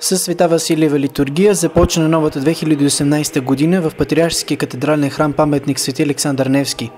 С Света Василиева литургия започна новата 2018 година в Патриаршския катедрален храм паметник Свети Александър Невски.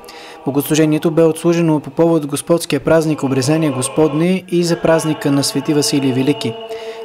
Богослужението бе отслужено по повод Господския празник Обрезание Господне и за празника на Свети Василий Велики.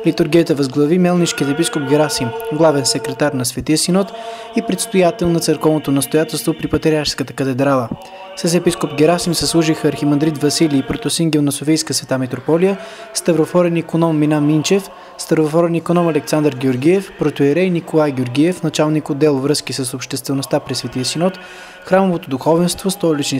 Литургията възглави Мелнишкият епископ Герасим, главен секретар на Светия Синод и предстоятел на църковното настоятелство при Патриаршската катедрала. С епископ Герасим се служиха архимандрит Василий и протосингел на Софийска света митрополия, ставрофорен иконом Мина Минчев, ставрофорен иконом Александър Георгиев, протоерей Николай Георгиев, началник отдел връзки с обществеността при Светия Синод, храмовото духовенство, столични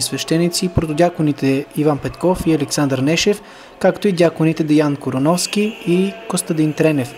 свещеници, протодяконите Иван Петков и Александър Нешев, както и дяконите Деян Короновски и Костадин Тренев.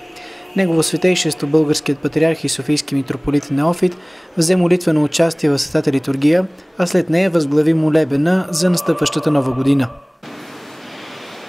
Негово светейшество българският патриарх и Софийски митрополит Неофит взе молитвено участие в Светата литургия, а след нея възглави молебена за настъпващата нова година.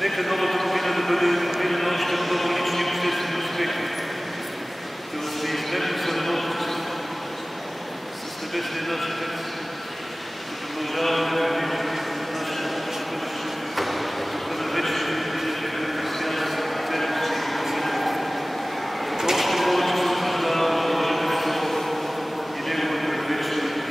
Нека новата година да бъде на още много лични обществени успехи, да се измерим с едното с небесния наш Отец, да продължаваме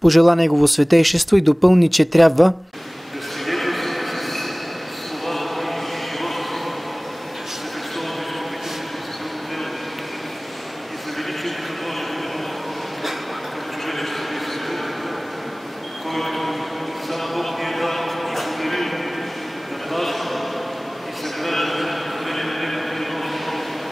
Пожела негово светейшество и допълни, че трябва да свидетелстваме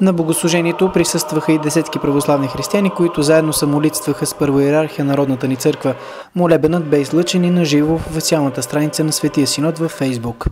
На богослужението присъстваха и десетки православни християни, които заедно самолитстваха с първоиерархия Народната ни църква. Молебенът бе излъчен и на живо в официалната страница на Светия Синод във Фейсбук.